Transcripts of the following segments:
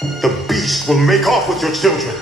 The beast will make off with your children.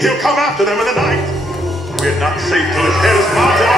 He'll come after them in the night. We're not safe till his head is mounted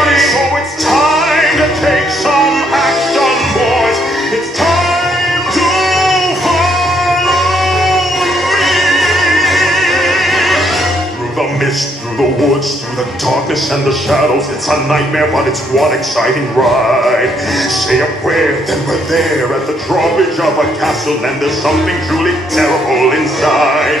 Through the through the woods, through the darkness and the shadows. It's a nightmare, but it's one exciting ride. Say a prayer, then we're there at the drawbridge of a castle, and there's something truly terrible inside.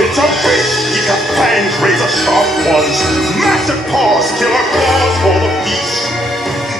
It's a beast! He got fangs, razor sharp ones, massive paws, killer claws for the beast.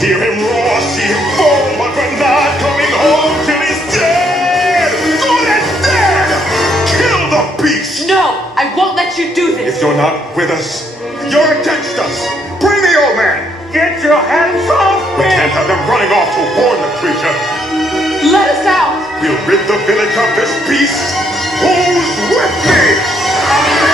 Hear him roar, see him foam, you do this. If you're not with us, you're against us! Bring the old man! Get your hands off me. We can't have them running off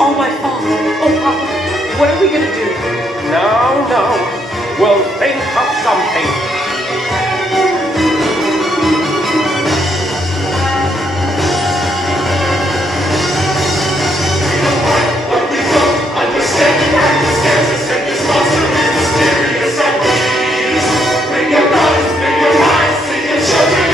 all my fault. Oh, Papa, what are we gonna do? No, no. We'll think of something.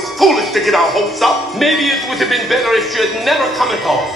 Was foolish to get our hopes up. Maybe it would have been better if she had never come at all.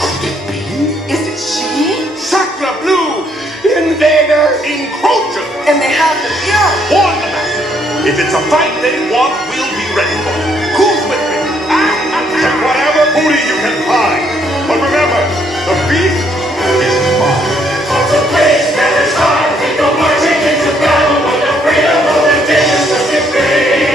Could it be? Is it she? Sacre Blue, invader, encroacher. And they have the mirror. Warn the master. If it's a fight they want, we'll be ready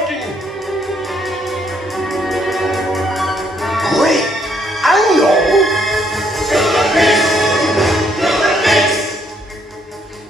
working great annual Philippines!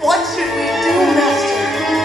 What should we do, Master?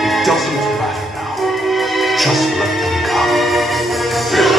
It doesn't matter now. Just let them come.